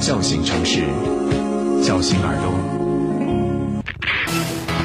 叫醒城市，叫醒耳朵。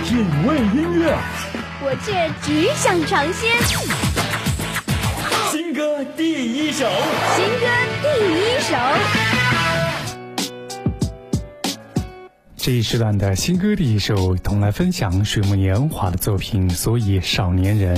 品味音乐，我却只想尝鲜。新歌第一首，新歌第一首。这一时段的新歌第一首，同来分享水木年华的作品《所以少年人》。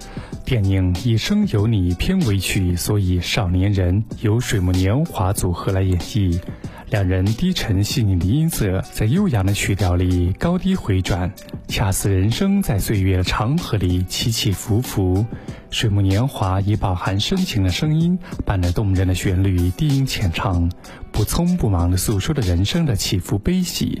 电影《一生有你》片尾曲《所以少年人》由水木年华组合来演绎。两人低沉细腻的音色，在悠扬的曲调里高低回转，恰似人生在岁月的长河里起起伏伏。水木年华以饱含深情的声音，伴着动人的旋律，低吟浅唱，不匆不忙地诉说着人生的起伏悲喜，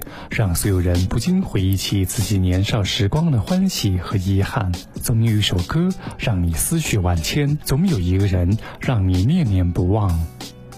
让所有人不禁回忆起自己年少时光的欢喜和遗憾。总有一首歌让你思绪万千，总有一个人让你念念不忘。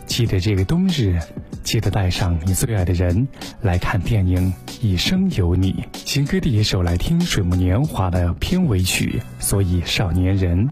记得这个冬日。记得带上你最爱的人来看电影《一生有你》。新歌第一首来听《水木年华》的片尾曲，所以少年人。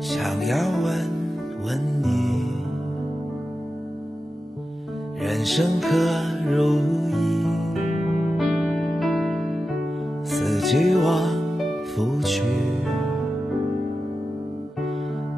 想要问问你，人生可如意？四季往复去，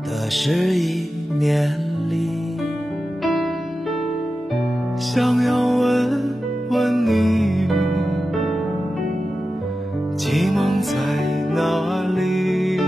的是一年里。想要问问你，寂寞在哪里？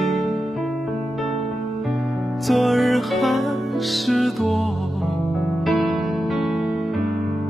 昨日还是多，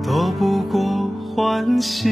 躲不过欢喜。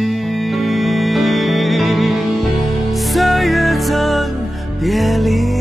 岁月怎别离？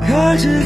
可知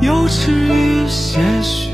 幼稚与些许。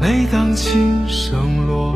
每当琴声落，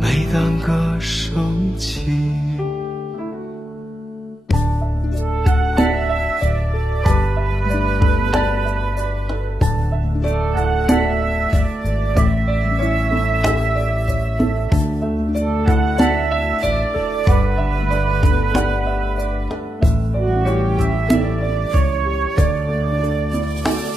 每当歌声起。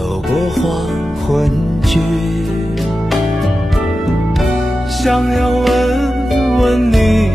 走过黄昏去想要问问你，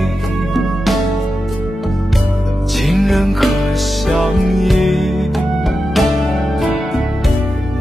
情人可相依？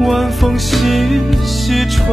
晚风细细吹，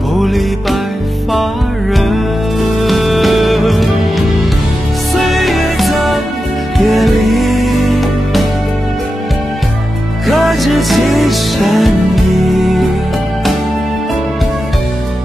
不理白发人。可知其身？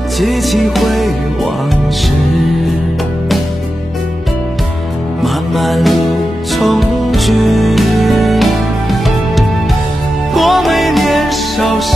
记起回往事，漫漫路重聚，多美年少时，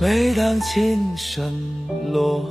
每当琴声落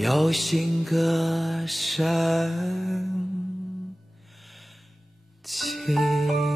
有新歌声起。